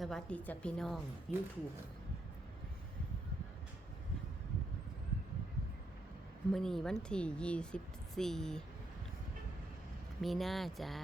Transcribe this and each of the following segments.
สวัสดีจ้ะพี่น้อง YouTube มื้อนี้วันที่ 24 มีหน้าจ้า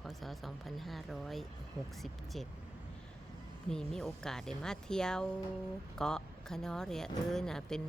พศ 2567 นี่มีโอกาสได้มาเที่ยวเกาะคะนอเรียเออน่ะเป็น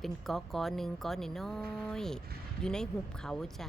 เป็นเกาะเกาะหนึ่งเกาะน้อยๆอยู่ในหุบเขาจ้ะ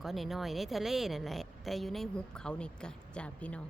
เกาะน้อยๆในทะเลนั่นแหละ แต่อยู่ในหุบเขานี่กะจ้าพี่น้อง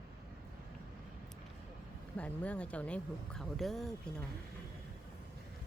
บ้านเมืองเจ้าในหุบเขาเด้อพี่น้อง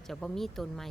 เจ้าบ่มีต้นไม้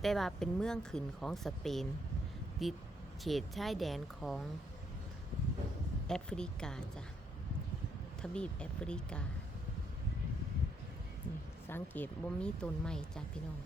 แต่ว่าเป็นเมืองขึ้นของสเปน ติดเขตชายแดนของแอฟริกาจ้ะทวีปแอฟริกา สังเกตบ่มีต้นไม้จ้ะพี่น้อง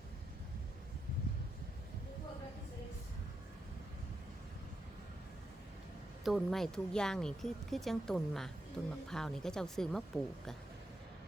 ต้นไม้ทุกอย่างนี่คือคือจังต้นมาต้นมะพร้าวนี่ก็เจ้าซื้อมาปลูกอะ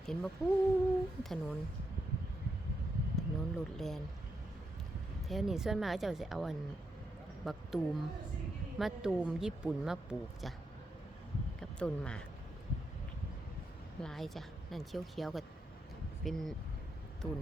เห็นบ่พูถนนถนนรถแลนแถวนี้ส่วนมากเจ้าจะเอาอันบักตูมมาตูมญี่ปุ่นมาปลูกจ้ะกับต้นหมากลายจ้ะนั่นเขียวเขียวๆก็เป็นตุน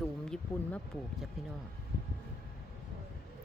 ตูมญี่ปุ่นมาปลูกจ้ะพี่น้อง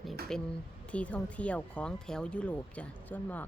นี่เป็นที่ท่องเที่ยวของแถวยุโรปจ้ะส่วนมาก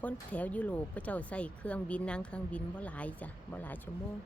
คนแถวยุโรปพระเจ้าใส่เครื่องบินนั่งเครื่องบินบ่หลายจ้ะบ่หลายชั่วโมง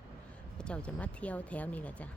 พระเจ้าจะมาเที่ยวแถวนี้แหละจ้ะ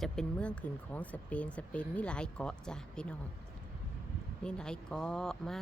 จะเป็นเมืองขึ้นของสเปนสเปนมีหลายเกาะจ้ะพี่น้องมีหลายเกาะมา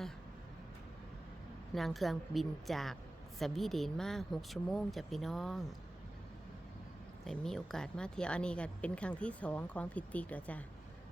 นางเครื่องบินจากสวีเดนมาหกชั่วโมงจ้ะพี่น้องแต่มีโอกาสมาเที่ยวอันนี้ก็เป็นครั้งที่สองของพิติกแล้วจ้ะ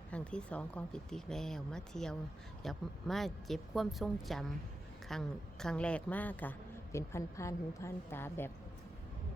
ครั้งที่สองของพิติกแล้วมาเที่ยว อยากมาเจ็บความทรงจำครั้งครั้งแรกมากอะเป็นพันพันหูพันตาแบบ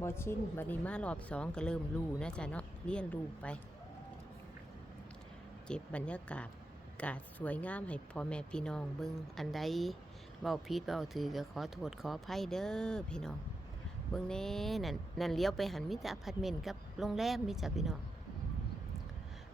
บอชินบันี้มารอบสองก็เริ่มรู้นะจ๊ะเนาะเรียนรู้ไป เจ็บบรรยากาศกาศสวยงามให้พ่อแม่พี่น้องเบิงอันใดเบาพิษเบาถือก็ขอโทษขออภัยเด้อพี่น้องเบิ่งแน่นั่นนั่นเลี้ยวไปหันมิตรอพาร์ตเมนต์กับโรงแรมนี่จ้ะพี่น้อง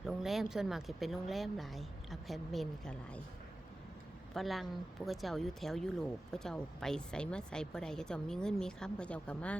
โรงแรมส่วนมากจะเป็นโรงแรมหลายอพาร์ตเมนต์ก็หลายฝรั่งพวกเจ้าอยู่แถวยุโรปพวกเจ้าไปใส่มาใส่บ่ใดก็เจ้ามีเงินมีค้ำก็เจ้าก็มา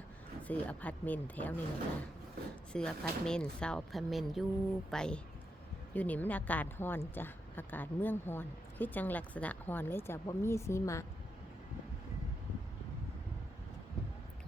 ซื้ออพาร์ตเมนต์แถวนี้นะจ้ะซื้ออพาร์ตเมนต์เซาอพาร์ตเมนต์อยู่ไป อยู่นี่มันอากาศร้อนจ้ะอากาศเมืองร้อน คือจังลักษณะร้อนเลยจ้ะบ่มีสีมะ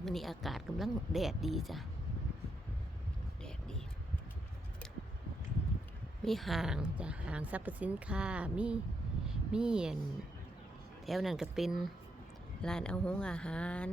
วันนี้อากาศกำลังแดดดีจ้ะแดดดี มีห้างจะห้างสรรพสินค้ามีมีอันแถวนั้นก็เป็นร้านเอาหงอาหาร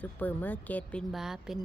ซูเปอร์มาร์เก็ตเป็นบาร์เป็น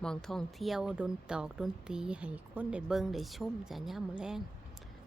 หมองท่องเที่ยวดนตอกดนตีให้คนได้เบิ่งได้ชมจ้ะย่ามมื้อแรง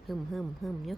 หึมหึมหึมอยู่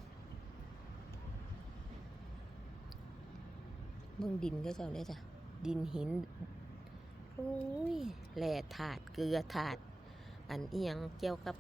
เบิ่งดินก็เจ้าเลยจ้ะดินหินโอ้ยแหล่ถาดเกลือถาด อันเอียงเกี่ยวกับ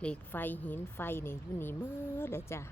เหล็กไฟหินไฟนี่อยู่นี่เมื่อเลยจ้ะ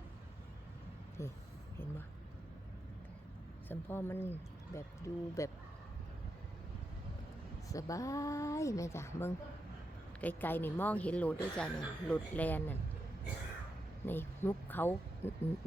นี่เห็นไหมสัมพ่อมันแบบดูแบบสบายแม่จ้ะเบิ่งไกลๆนี่มองเห็นโหลดด้วยจ้ะเนี่ยโหลดแลนน่ะนี่นุบเขา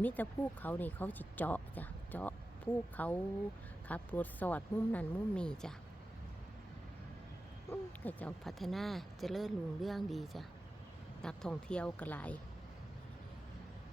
มิตรภูเขานี่เขาจะเจาะจ้ะเจาะภูเขาขับรถสอดมุมนั้นมุมนี้จ้ะก็จ้าพัฒนาจเจริญรุ่งเรื่องดีจ้ะ นักท่องเที่ยวก็หลาย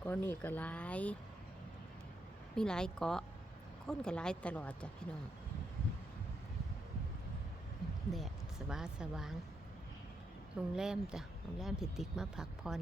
ก็นี่ก็หลาย มีหลายเกาะคนก็หลายตลอดจ้ะพี่น้องแดดสว่างสว่างโรงแรมจ้ะโรงแรมพิติกมาพักผ่อน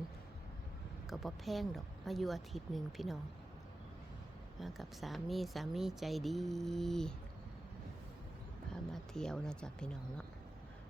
ก็บ่แพงดอก มาอยู่อาทิตย์หนึ่งพี่น้อง มากับสามีสามีใจดี พามาเที่ยวนะจ๊ะพี่น้องเนาะ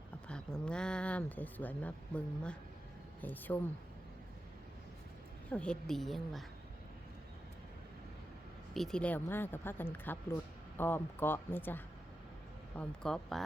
เอาภาพงามๆสวยๆมาบึงมา ให้ชมเจ้าเฮ็ดดียังวะปีที่แล้วมากกับพากันขับรถออมเกาะไหมจ้ะออมเกาะไป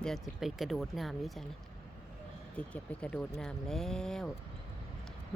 เดี๋ยวจะไปกระโดดน้ำอยู่จ้ะนะติจะไปกระโดดน้ำแล้ว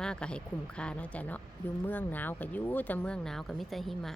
มากก็ให้คุ้มค่านะจ๊ะเนาะอยู่เมืองหนาวกับยู่แต่เมืองหนาวกับมิตรหิมะ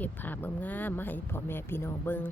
เก็บภาพงามๆมาให้พ่อแม่พี่น้องเบิง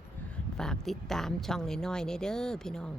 ฝากติดตามช่องน้อยๆในเด้อพี่น้อง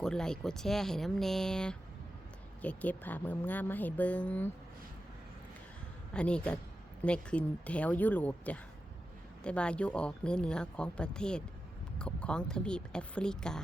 กดไลค์กดแชร์ให้น้ำแน่อย่าเก็บภาพงามๆมาให้เบิงอันนี้ก็ในขึ้นแถวยุโรปจ้ะแต่ว่ายุออกเหนือเหนือของประเทศของทวีปแอฟริกา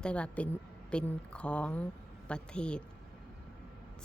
แต่ว่าเป็นเป็นของประเทศ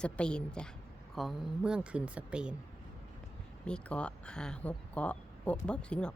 สเปนจ้ะของเมืองขึ้นสเปน มีเกาะหาหกเกาะโอ้บ๊อบถึงหรอก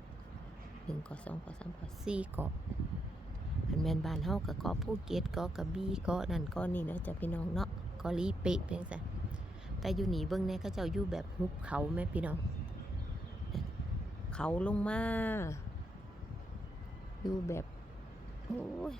หนึ่งเกาะสองเกาะสามเกาะสี่เกาะอันแมนบานเฮากับเกาะภูเก็ตเกาะกระบี่เกาะนั่นเกาะนี่นะจะพี่น้องเนาะเกาะลีเปะเพียงแต่แต่อยู่นี่เบิ่งเนี่ยเขาเจ้าอยู่แบบหุบเขาแม่พี่น้องเขาลงมาอยู่แบบโอ้ย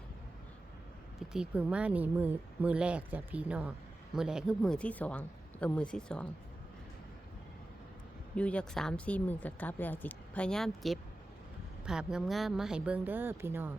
พิธีพึ่งมานี่มือมือแรกจ้ะพี่น้องมือแรกคือมือที่สองเออมือที่สอง อยู่จากสามสี่มือกับกลับแล้วจิพยายามเจ็บภาพงามๆมาให้เบิ่งเด้อพี่น้อง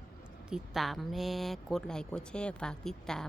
ติดตามแน่กดไลค์กดแชร์ฝากติดตาม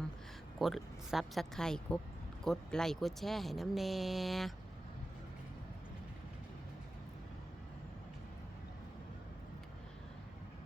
กดซับสไครต์กดกดไลค์กดแชร์ให้น้ำแน่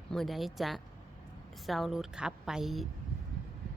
เมื่อใดจะเซารูดขับไป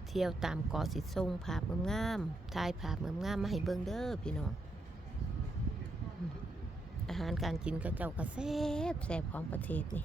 เที่ยวตามเกาะสิทรงภาพงามๆถ่ายภาพงามๆมาให้เบิ่งเด้อพี่น้อง อาหารการกินก็เจ้าก็แซบแซบของประเทศนี่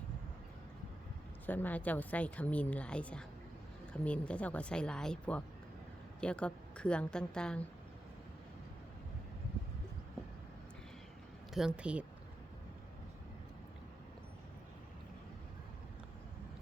ส่วนมาเจ้าใส่ขมิ้นหลายจ้ะขมิ้นก็เจ้าก็ใส่หลายพวกเกี่ยวกับเครื่องต่างๆ เครื่องเทศ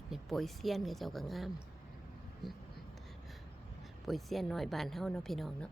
นี่ยโปยเซียนก็เจ้าก็งามโปยเซียนหน้อยบานเฮาเนาะพี่น้องเนาะ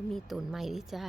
ก็มีต้นไม้ดิจ้า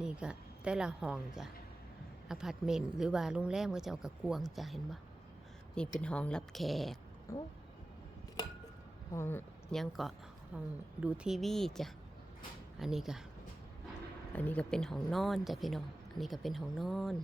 นี่ก็แต่ละห้องจ้ะอพาร์ตเมนต์หรือว่าโรงแรมก็เจ้าก็กวงจ้ะเห็นบ่นี่เป็นห้องรับแขกห้องยังเก็ห้องดูทีวีจ้ะ อันนี้ก็อันนี้ก็เป็นห้องนอนจ้ะพี่น้อง อันนี้ก็เป็นห้องนอน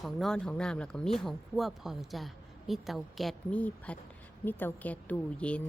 ห้องนอนห้องน้ำแล้วก็มีห้องครัวพร้อมจ้ะ มีเตาแก๊ส มีพัด มีเตาแก๊สตู้เย็น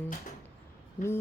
มี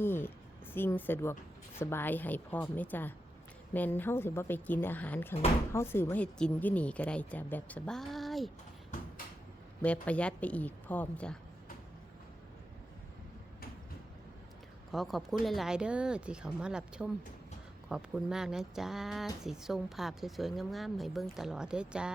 สิ่งสะดวกสบายให้พร้อมไหมจ้ะแม่นเฮาสิบ่ไปกินอาหารข้างนอกเฮาซื้อมาเฮ็ดกินอยู่นี่ก็ได้จ้ะแบบสบาย แบบประหยัดไปอีกพร้อมจ้ะขอขอบคุณหลายๆเด้อที่เขามารับชม ขอบคุณมากนะจ้าสีทรงภาพสวยๆงามๆให้เบิ่งตลอดเด้อจ้า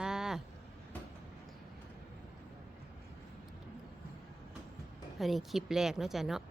อันนี้คลิปแรกเนาะจ้ะเนาะ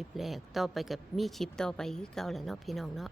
ลิปแรก ต่อไปกับมีคลิปต่อไปคือเก่าแหละเนาะพี่น้องเนาะ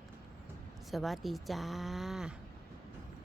สวัสดีจ้า